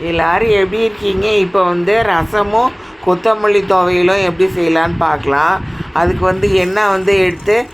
எல்லாரும் எப்படி இருக்கீங்க? இப்போ வந்து ரசமும் கொத்தமல்லி துவையிலும் எப்படி செய்யலான்னு பார்க்கலாம். அதுக்கு வந்து எண்ணெய் வந்து எடுத்து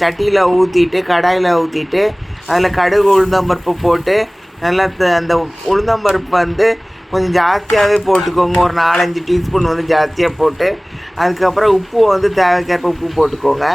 சட்டியில் ஊற்றிட்டு கடாயில் ஊற்றிட்டு அதில் கடுகு உளுந்தம்பருப்பு போட்டு நல்லா த- அந்த உளுந்தம்பருப்பு வந்து கொஞ்சம் ஜாஸ்தியாகவே போட்டுக்கோங்க. ஒரு நாலஞ்சு டீஸ்பூன் வந்து ஜாஸ்தியாக போட்டு அதுக்கப்புறம் உப்பு வந்து தேவைக்கேற்ப உப்பு போட்டுக்கோங்க.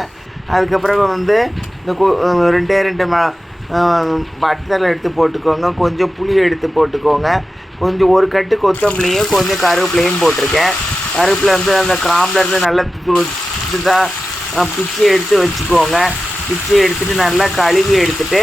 அதுக்கப்புறம் வந்து இந்த கு- ரெண்டே ரெண்டு ம வத்தலை எடுத்து போட்டுக்கோங்க. கொஞ்சம் புளி எடுத்து போட்டுக்கோங்க. கொஞ்சம் ஒரு கட்டு கொத்தமல்லியும் கொஞ்சம் கருவேப்பிலையும் போட்டிருக்கேன். கருவேப்பிலை வந்து அந்த காம்பில் இருந்து நல்லா தான் பிச்சு எடுத்து வச்சுக்கோங்க. பிச்சு எடுத்துகிட்டு நல்லா கழுவி எடுத்துகிட்டு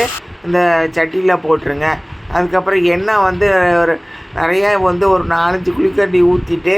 இந்த சட்டியில் போட்டுருங்க. அதுக்கப்புறம் எண்ணெய் வந்து ஒரு நிறையா வந்து ஒரு நாலஞ்சு குளிக்கண்டி ஊற்றிட்டு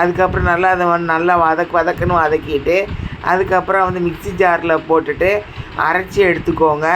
அதுக்கப்புறம் நல்லா அதை வந்து நல்லா வதக்கு வதக்குன்னு வதக்கிட்டு அதுக்கப்புறம் வந்து மிக்ஸி ஜாரில் போட்டுட்டு அரைச்சி எடுத்துக்கோங்க.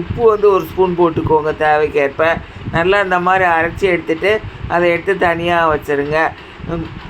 உப்பு வந்து ஒரு ஸ்பூன் போட்டுக்கோங்க தேவைக்கேற்ப. நல்லா இந்த மாதிரி அரைச்சி எடுத்துட்டு அதை எடுத்து தனியாக வச்சுருங்க.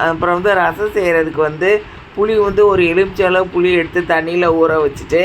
அப்புறம் வந்து ரசம் செய்கிறதுக்கு வந்து புளி வந்து ஒரு எலுமிச்சை அளவு புளி எடுத்து தண்ணியில் ஊற வச்சுட்டு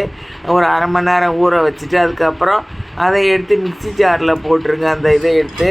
ஒரு அரை மணி நேரம் ஊற வச்சுட்டு அதுக்கப்புறம் அதை எடுத்து மிக்ஸி ஜாரில் போட்டுருங்க. அந்த இதை எடுத்து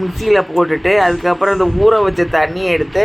மிக்சியில் போட்டுட்டு அதுக்கப்புறம் இந்த ஊற வச்ச தண்ணியை எடுத்து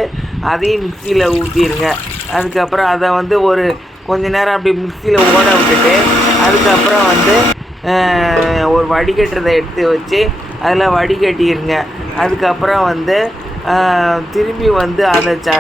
அதையும் மிக்சியில் ஊற்றிடுங்க அதுக்கப்புறம் அதை வந்து ஒரு கொஞ்ச நேரம் அப்படி மிக்சியில் ஓட விட்டுட்டு அதுக்கப்புறம் வந்து ஒரு வடிகட்டுறதை எடுத்து வச்சு அதில் வடிகட்டிடுங்க அதுக்கப்புறம் வந்து திரும்பி வந்து அதை ச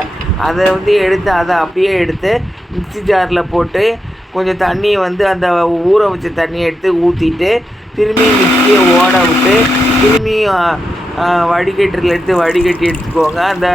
அதை வந்து எடுத்து அதை அப்படியே எடுத்து மிக்ஸி ஜாரில் போட்டு கொஞ்சம் தண்ணியை வந்து அந்த ஊற வச்ச தண்ணியை எடுத்து ஊற்றிட்டு திரும்பி மிக்சியை ஓட விட்டு திரும்பியும் வடிகட்டில் எடுத்து வடிகட்டி எடுத்துக்கோங்க. அந்த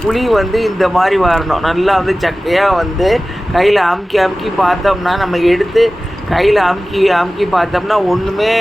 புளி வந்து இந்த மாதிரி வரணும். நல்லா வந்து சக்கையாக வந்து கையில் அமுக்கி அமுக்கி பார்த்தோம்னா நம்ம எடுத்து கையில் அமுக்கி அமுக்கி பார்த்தோம்னா ஒன்றுமே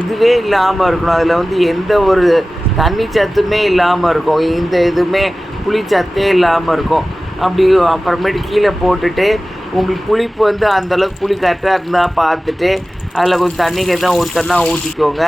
இதுவே இல்லாமல் இருக்கணும். அதில் வந்து எந்த ஒரு தண்ணி சத்துமே இல்லாமல் இருக்கும். இந்த இதுவுமே புளி சத்தே இல்லாமல் இருக்கும். அப்படி அப்புறமேட்டு கீழே போட்டுட்டு உங்களுக்கு புளிப்பு வந்து அந்தளவுக்கு புளி கரெக்டாக இருந்தால் பார்த்துட்டு அதில் கொஞ்சம் தண்ணி தான் ஊற்றனா ஊற்றிக்கோங்க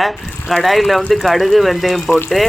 கடாயில் வந்து கடுகு வெந்தயம் போட்டு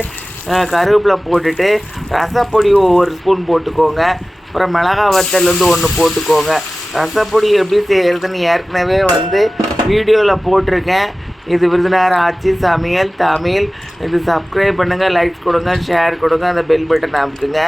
கருவேப்பிலை போட்டுட்டு ரசப்பொடி ஒரு ஸ்பூன் போட்டுக்கோங்க. அப்புறம் மிளகா வத்தல் வந்து ஒன்று போட்டுக்கோங்க. ரசப்பொடி எப்படி செய்கிறதுன்னு ஏற்கனவே வந்து வீடியோவில் போட்டிருக்கேன். இது விருதுநகர் ஆட்சி சமையல் தமிழ். இது சப்ஸ்கிரைப் பண்ணுங்கள் லைக்ஸ் கொடுங்க ஷேர் கொடுங்க அந்த பெல் பட்டன் அமுக்குங்க.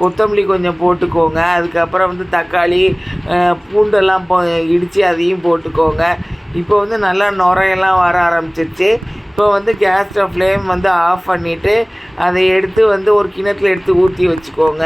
கொத்தமல்லி கொஞ்சம் போட்டுக்கோங்க. அதுக்கப்புறம் வந்து தக்காளி பூண்டெல்லாம் போ இடித்து அதையும் போட்டுக்கோங்க. இப்போ வந்து நல்லா நுரையெல்லாம் வர ஆரம்பிச்சிருச்சு. இப்போ வந்து கேஸ் ஃப்ளேம் வந்து ஆஃப் பண்ணிவிட்டு அதை எடுத்து வந்து ஒரு கிணத்துல எடுத்து ஊற்றி வச்சுக்கோங்க.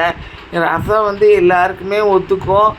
ரசம் வந்து எல்லாருக்குமே ஒத்துக்கும்.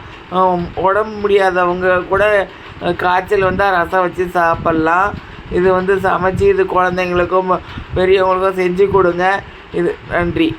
உடம்பு முடியாதவங்க கூட காய்ச்சல் வந்தால் ரசம் வச்சு சாப்பிட்லாம். இது வந்து சமைச்சு இது குழந்தைங்களுக்கும் பெரியவங்களுக்கும் செஞ்சு கொடுங்க. இது நன்றி.